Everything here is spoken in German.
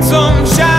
zum Schein.